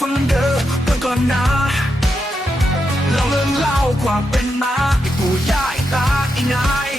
ฟังเด้อวันก่อนนะเราเรื่องเล่าความเป็นมาอีปู่ย่าอีตาอีนาย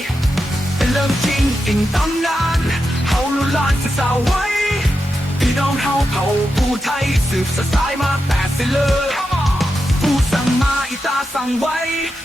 เป็นเรื่องจริงอิงตำนานเฮาลุลานศึกษาไว้พี่น้องเฮาเผ่าผู้ไทยสืบสสายมาแต่สิเลอผู้สั่งมาอีตาสั่งไว้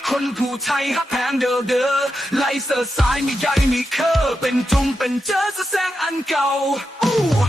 คนผู้ไทยฮักแพงเด้อเด้อไล่เสือสายมีใยมีเคอเป็นจุงเป็นเจอสแสงอันเก่า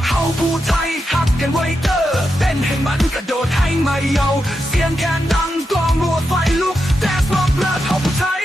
เฮาผู้ไทยฮักกันไว้เด้อ ต้นให้มันกระโดดให้ไม่เยาเสียงแคนดังกองรัวไฟลุกแต่สบอกเลิศเฮาผู้ไทย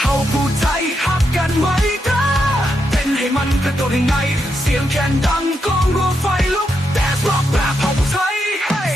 เฮาผู้ไทยฮักกันไว้เตอเต้นให้มันกระโดดให้ไง เสียงแคนดังกองรัวไฟลุกแต่สบอกแบบเฮาผู้ไทย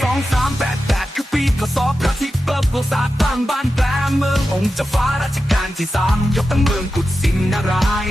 สองสามแปดแปดคือปีทศพระที่เปิดโลศาสตร์ตั้งบ้านแปลเมืององค์เจ้าฟ้าราชการที่สามยกตั้งเมืองกุดสินนาราย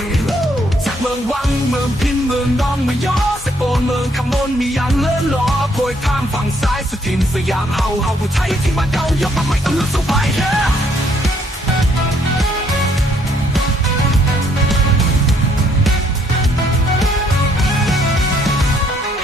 จากเมืองวังเมืองพินเมืองน้องมายอสโปนเมืองขมนมียางเลื่อนลอโพ ยข้ามฝั่งซ้ายสุทินสยามเฮาเฮาผู้ไทยที่มาเก่ายกมาใหม่ต้องลุกสู้ไปเฮ้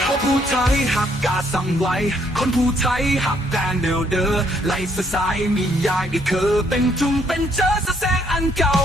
เขาผู้ไทยหักกาสั่งไว้ คนผู้ไทยหักแดนเดวเดอไล่สสายมียายได้เคอเป็นจุงเป็นเจอสแสงอันเก่า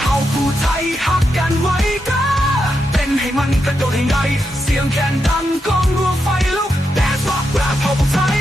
เขาผู้ไทยหักกันไว้กาเต้นให้มันกระโดดให้ไงเสียงแคนดังกองรัวไฟ ราผู้ไทย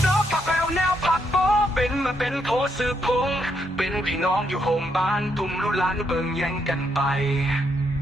เจ้าผักแปวแนวผักโปเป็นมาเป็นโทสืบพงเป็นพี่น้องอยู่โฮมบ้านตุ่มลุลานเบิ่งแย่งกันไป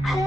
ผู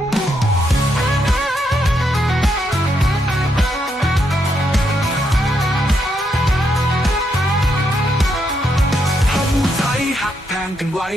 ้ไทยหักแพงกันไว้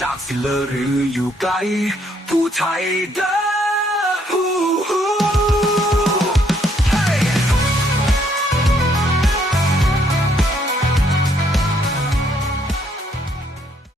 จากสิเลอหรืออยู่ไกล ผู้ไทยเด้อ